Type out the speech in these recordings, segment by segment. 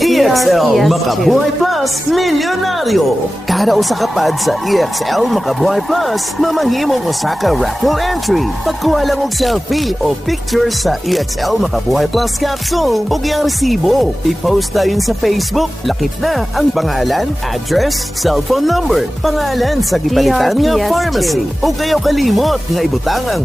EXL TRPS2. Makabuhay Plus Milyonaryo. Kada usa ka pad sa EXL Makabuhay Plus, mamahimong usa ka raffle entry. Pagkuha lang og selfie o picture sa EXL Makabuhay Plus capsule ug iyang resibo. I-post na yun sa Facebook. Lakip na ang pangalan, address, cellphone number, pangalan sa gipalitan nga TRPS2. pharmacy. O kayo kalimot nga ibutang ang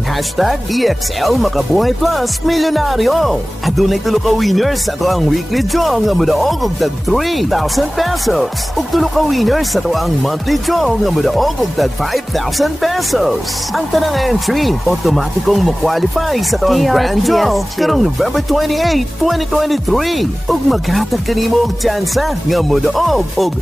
hashtag EXL Makabuhay Plus Milyonaryo. Adunay tulo ka winners sa to ang weekly draw nga mudaog og tag 3,000 pesos. Ug tulo ka winners sa to ang monthly draw nga mudaog og tag 5,000 pesos. Ang tanang entry automatikong mo qualify sa to ang grand draw TRPS2. karong November 28, 2023. Ug maghatag kanimo og tsansa nga mudaog og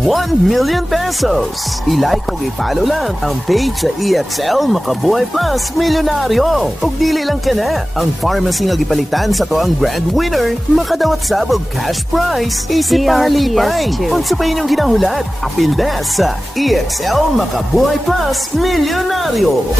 1 million pesos. I-like ug i-follow lang ang page sa EXL Makabuhay Plus Milyonaryo. Ug dili lang kana, ang pharmacy nga gipalitan sa to ang grand winner makadawat sabog cash prize. Isip pahalipay. TRPS2. Unsa pa ginahulat? Apil na sa EXL Makabuhay Plus Milyonaryo.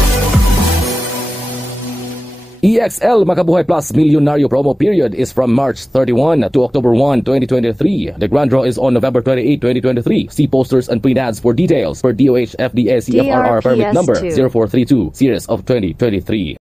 EXL Makabuhay Plus Millionario promo period is from March 31 to October 1, 2023. The grand draw is on November 28, 2023. See posters and print ads for details for DOH FDA CFRR permit number 0432 series of 2023.